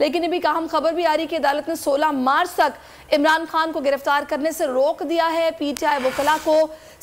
लेकिन अभी एक अहम खबर भी आ रही कि अदालत ने 16 मार्च तक इमरान खान को गिरफ़्तार करने से रोक दिया है। पीटीआई वकला को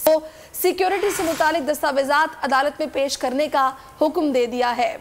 तो सिक्योरिटी से मुतालिक दस्तावेजात अदालत में पेश करने का हुक्म दे दिया है।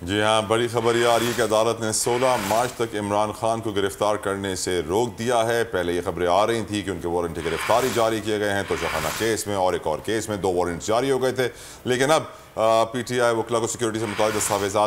जी हाँ बड़ी खबर यह आ रही है कि अदालत ने 16 मार्च तक इमरान खान को गिरफ़्तार करने से रोक दिया है। पहले ये खबरें आ रही थी कि उनके वारंट गिरफ्तारी जारी किए गए हैं तो शहाना केस में और एक और केस में दो वारंट जारी हो गए थे। लेकिन अब पीटीआई वकला को सिक्योरिटी से मुताबिक दस्तावेजा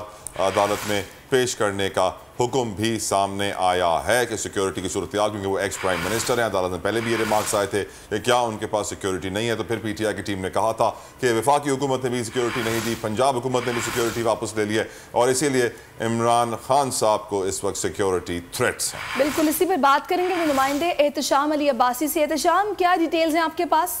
अदालत में पेश करने का हुक्म भी सामने आया है कि सिक्योरिटी की सूरत क्योंकि वो एक्स प्राइम मिनिस्टर हैं अदालत में पहले भी ये रिमार्क्स आए थे कि क्या उनके पास सिक्योरिटी नहीं है। तो फिर पीटीआई की टीम ने कहा था कि विफाकी हुकूमत ने भी सिक्योरिटी नहीं दी पंजाब हुकूमत ने भी सिक्योरिटी वापस ले ली है और इसीलिए इमरान खान साहब को इस वक्त सिक्योरिटी थ्रेट्स हैं। बिल्कुल इसी पर बात करेंगे नुमाइंदे एहतशाम अली अब्बासी से। एहतशाम क्या डिटेल्स हैं आपके पास?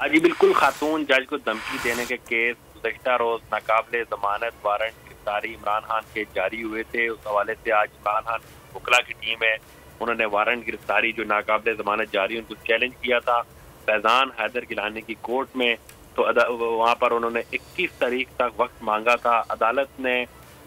हाँ जी बिल्कुल खातून जज को धमकी देने के केस गुजशत रोज नाकाबले जमानत वारंट गिरफ्तारी, इमरान खान के जारी हुए थे। उस हवाले से आज इमरान खान बुकला की टीम है। उन्होंने वारंट गिरफ्तारी, जो नाकाबले जमानत जारी, उनको चैलेंज किया था। फैजान हैदर गिलानी की कोर्ट में तो वहाँ पर उन्होंने 21 तारीख तक वक्त मांगा था। अदालत ने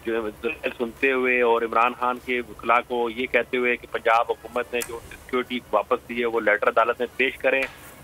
जो सुनते हुए और इमरान खान के वकला को ये कहते हुए कि पंजाब हुकूमत ने जो सिक्योरिटी वापस दी है, वो लेटर अदालत में पेश करें।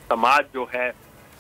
समाज जो है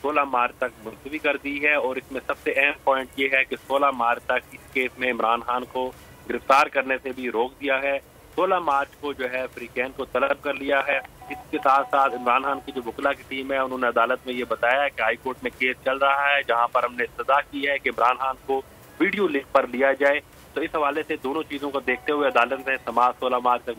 16 मार्च तक मुलतवी कर दी है और इसमें सबसे अहम पॉइंट ये है कि 16 मार्च तक इस केस में इमरान खान को गिरफ़्तार करने से भी रोक दिया है। 16 मार्च को जो है फ्रीकैन को तलब कर लिया है। इसके साथ साथ इमरान खान की जो बुकला की टीम है, उन्होंने अदालत में ये बताया कि हाई कोर्ट में केस चल रहा है, जहाँ पर हमने सजा की है कि इमरान खान को वीडियो लिंक पर लिया जाए। तो इस हवाले से दोनों चीज़ों को देखते हुए अदालत ने समाज सोलह मार्च तक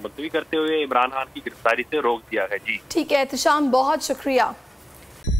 मुलतवी करते हुए इमरान खान की गिरफ्तारी से रोक दिया है। जी। ठीक है एहतशाम बहुत शुक्रिया।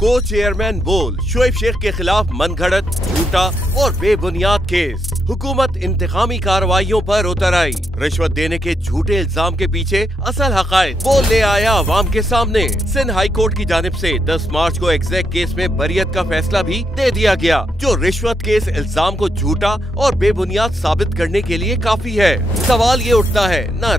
को चेयरमैन बोल। शोएब शेख के खिलाफ मनगढ़ंत। झूठा और बेबुनियाद केस। हुकूमत इंतकामी कार्रवाइयों पर उतर आई। रिश्वत देने के झूठे इल्ज़ाम के पीछे असल हक वो ले आया आवाम के सामने। सिंध हाई कोर्ट की जानब से 10 मार्च को एग्जैक्ट केस में बरियत का फैसला भी दे दिया गया, जो रिश्वत केस इल्ज़ाम को झूठा और बेबुनियाद साबित करने के लिए काफ़ी है। सवाल ये उठता है, न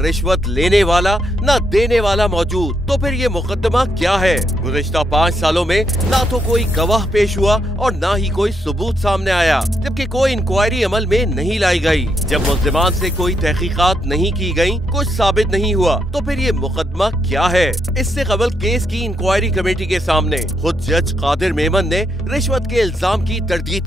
रिश्वत लेने वाला, न देने वाला मौजूद तो फिर ये मुकदमा क्या है? गुजशत पाँच सालों में, न तो कोई गवाह पेश हुआ और न ही कोई सबूत सामने आया, जबकि कोई इंक्वायरी अमल में नहीं लाई गई। जब मुलजमान से कोई तहकीकात नहीं की गई, कुछ साबित नहीं हुआ तो फिर ये मुकदमा क्या है? इससे कबल केस की इंक्वायरी कमेटी के सामने। खुद जज कादिर मेमन ने रिश्वत के इल्ज़ाम की तरदीद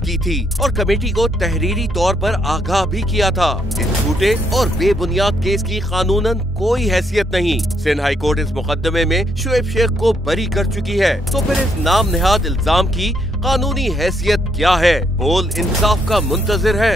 की थी और कमेटी को तहरीरी तौर पर आगाह भी किया था। इस झूठे और बेबुनियाद केस की कानूनन कोई हैसियत नहीं। सिंध हाई कोर्ट इस मुकदमे में शुएब शेख को बरी कर चुकी है। तो फिर इस नाम निहाद इल्ज़ाम की कानूनी हैसियत क्या है? बोल इंसाफ का मुंतजर है।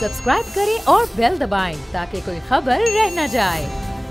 सब्सक्राइब करें और बेल दबाएँ ताकि कोई खबर रह न जाए।